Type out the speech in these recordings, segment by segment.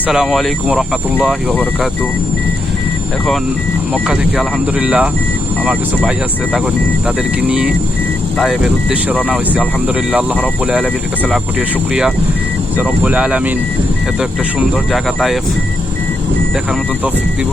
আসসালামু আলাইকুম রহমতুল্লাহ বরকাত। এখন মক্কা থেকে আলহামদুলিল্লাহ আমার কিছু ভাই আছে, তখন তাদেরকে নিয়ে তায়েবের উদ্দেশ্যে রওনা হয়েছি। আলহামদুলিল্লাহ আল্লাহ রব্বুল আলমীর কাছে লাখ কোটি শুক্রিয়া। যে রব্বুল আলমিন এত একটা সুন্দর জায়গা তায়েফ দেখার মতন তৌফিক দিব।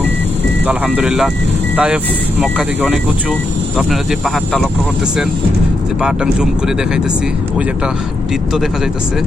তো আলহামদুলিল্লাহ, তায়েফ মক্কা থেকে অনেক উঁচু। তো আপনারা যে পাহাড়টা লক্ষ্য করতেছেন, যে পাহাড়টা আমি জুম করে দেখাইতেছি, ওই যে একটা বৃত্ত দেখা যাইতেছে।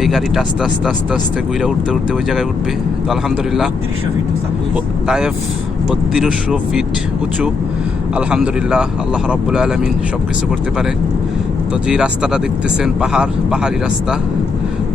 এই গাড়িটা আস্তে আস্তে আস্তে আস্তে ঘুরে উঠতে উঠতে ওই জায়গায় উঠবে। তো আলহামদুলিল্লাহ। তায়েফ বত্রিশশো ফিট উঁচু। আলহামদুলিল্লাহ আল্লাহ রব্বুল আলমিন সব কিছু করতে পারে। তো যে রাস্তাটা দেখতেছেন পাহাড় পাহাড়ি রাস্তা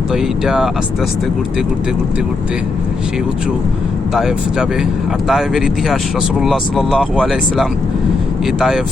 তো এইটা আস্তে আস্তে ঘুরতে ঘুরতে ঘুরতে ঘুরতে সেই উঁচু তায়েফ যাবে। আর তায়েফের ইতিহাস রসুল্লাহ সাল্লাহ আলাইসালাম এই তায়েফ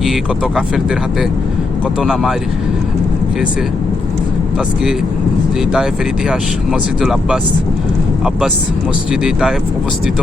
গিয়ে কত কাফেরদের হাতে কত না মায়ের খেয়েছে। আজকে যে তায়েফের ইতিহাস, মসজিদুল আব্বাস আব্বাস মসজিদ এই তায়েফ অবস্থিত।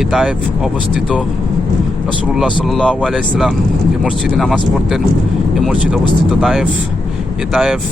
এই তায়েফ অবস্থিত রসুল্লাহ সাল্লাহ আলাইসালাম যে মসজিদে নামাজ পড়তেন, এই মসজিদ অবস্থিত তায়েফ। এ তায়েফ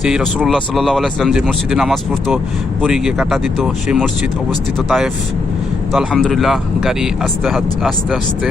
যেই রসুল্লাহ সাল্লাহ আলাইসালাম যে মসজিদে নামাজ পড়তো, পুরী গিয়ে কাটা দিত, সেই মসজিদ অবস্থিত তায়েফ। তো আলহামদুলিল্লাহ গাড়ি আস্তে আস্তে আস্তে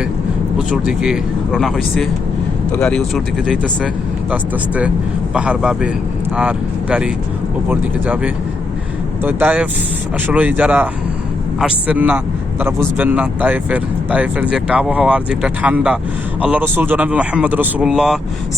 উঁচুর দিকে রওনা হয়েছে তো গাড়ি উঁচুর দিকে যাইতেছে। তো আস্তে আস্তে পাহাড় পাবে আর গাড়ি উপর দিকে যাবে। তো তায়েফ আসলে যারা আসছেন না, তারা বুঝবেন না তায়েফের তায়েফের যে একটা আবহাওয়ার যে একটা ঠান্ডা। আল্লাহ রসুল জনাবি মোহাম্মদ রসুল্লাহ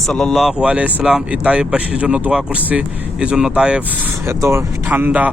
সাল্লাহ আলাইসালাম এই তায়েফবাসীর জন্য দোয়া করছে। এই জন্য তায়েফ এত ঠান্ডা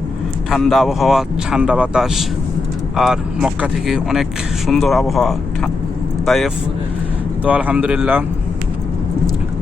ঠান্ডা আবহাওয়া, ঠান্ডা বাতাস আর মক্কা থেকে অনেক সুন্দর আবহাওয়া তায়েফ। তো আলহামদুলিল্লাহ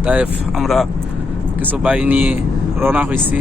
তাইফ আমরা কিছু বাই নিয়ে রওনা হয়েছি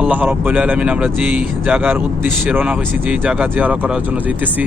আল্লাহ রব্বুল আলমিন আমরা যেই জায়গার উদ্দেশ্যে রওনা হয়েছি যেই জায়গা জিয়ারা করার জন্য যেতেছি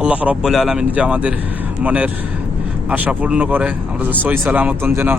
আল্লাহ রব্বুল আলমিন যে আমাদের মনের আশা পূর্ণ করে আমরা যে সই সালামতন যেন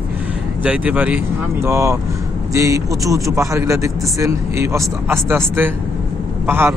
যাইতে পারি। তো যেই উঁচু উঁচু পাহাড়গুলো দেখতেছেন এই আস্তে আস্তে পাহাড়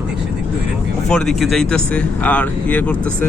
উপর দিকে যাইতেছে আর ইয়ে করতেছে।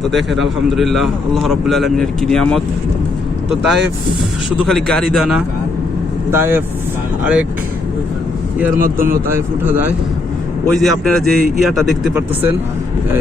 তো দেখেন আলহামদুলিল্লাহ আল্লাহ রব্বুল আলমিনের কি নিয়ামত। তো তাইফ শুধু খালি গাড়ি দেয় না তাইফ আরেক ইয়ার মাধ্যমেও তাইফ উঠা যায়। ওই যে আপনারা যে ইয়াটা দেখতে পারতেছেন,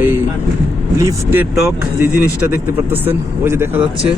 এই লিফটেড টক যে জিনিসটা দেখতে পারতেছেন, ওই যে দেখা যাচ্ছে।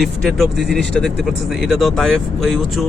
লিফটেড টক যে জিনিসটা দেখতে পারতেছেন, এটা দাও তাইফ ওই উঁচু,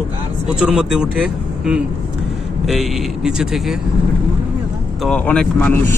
উঁচুর মধ্যে উঠে, হুম, এই নিচে থেকে। তো অনেক মানুষ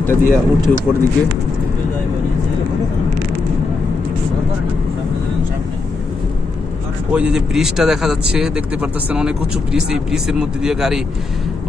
এটা দিয়ে উঠে উপর দিকে। ওই যে ব্রিজটা দেখা যাচ্ছে, দেখতে পারতেছেন অনেক উঁচু ব্রিজ, এই ব্রিজের মধ্যে দিয়ে গাড়ি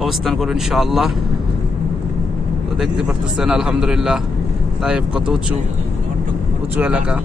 অবস্থান করবে ইনশাআল্লাহ। তো দেখতে পারতেছেন, আলহামদুলিল্লাহ তাই কত উঁচু উঁচু এলাকা।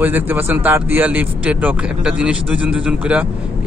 ওই দেখতে পাচ্ছেন, তার দিয়া লিফটে ডক একটা জিনিস দুইজন দুইজন করে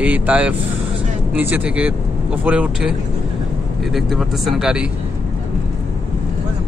এই তায়েফ নিচে থেকে উপরে উঠে, এই দেখতে পারতেছেন গাড়ি।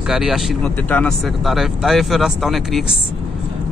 গাড়ি আশির মধ্যে টান আছে তারেফ তায়েফের রাস্তা অনেক রিক্স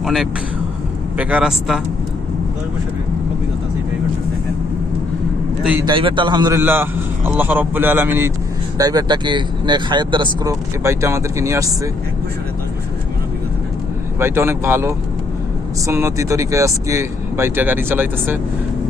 অনেক বেকার রাস্তা। তো এই ড্রাইভারটা আলহামদুলিল্লাহ আল্লাহ রব্বুল আলমিন এই ড্রাইভারটাকে নেক হায়াত দারাজ করো এই বাইকটা আমাদেরকে নিয়ে আসছে। বাইকটা অনেক ভালো। সুন্নতি তরিকায় আজকে বাইকটা গাড়ি চালাইতেছে।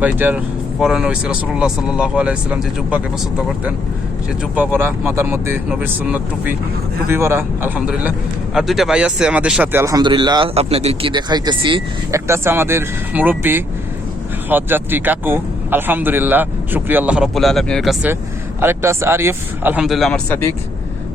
বাইকটার পরানো হয়েছে রসল্লাহ সাল্লাহ আলাইসাল্লাম যে জুব্বাকে পছন্দ করতেন, সে জুব্বা পরা, মাথার মধ্যে নবীর সুন্নত টুপি টুপি পরা, আলহামদুলিল্লাহ। আর দুইটা ভাই আছে আমাদের সাথে, আলহামদুলিল্লাহ, আপনাদের কি দেখাইতেছি। একটা আছে আমাদের মুরব্বী, হজযাত্রী কাকু, আলহামদুলিল্লাহ, শুক্রিয়া আল্লাহ রব্বুল আলমিনের কাছে। আরেকটা আছে আরিফ, আলহামদুলিল্লাহ, আমার সাদিক।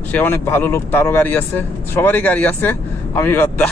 সে অনেক ভালো লোক, তারও গাড়ি আছে, সবারই গাড়ি আছে, আমি বাদ দা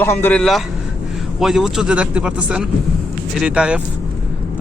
আলহামদুলিল্লাহ, ওই যে উচ্চ যে দেখতে পারতেছেন। এটি তাইফ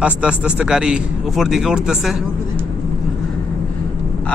আস্তে আস্তে আস্তে গাড়ি উপর দিকে উঠতেছে।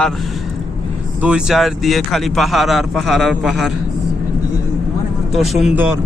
আর দুই চার দিয়ে খালি পাহাড় আর পাহাড় আর পাহাড়। তো সুন্দর,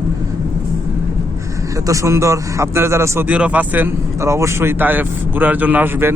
এত সুন্দর। আপনারা যারা সৌদি আরব আছেন, তারা অবশ্যই তায়েফ ঘোরার জন্য আসবেন।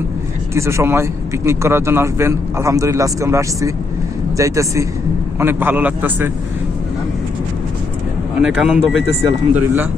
কিছু সময় পিকনিক করার জন্য আসবেন। আলহামদুলিল্লাহ আজকে আমরা আসছি, যাইতেছি। অনেক ভালো লাগতেছে। অনেক আনন্দ পাইতেছি, আলহামদুলিল্লাহ।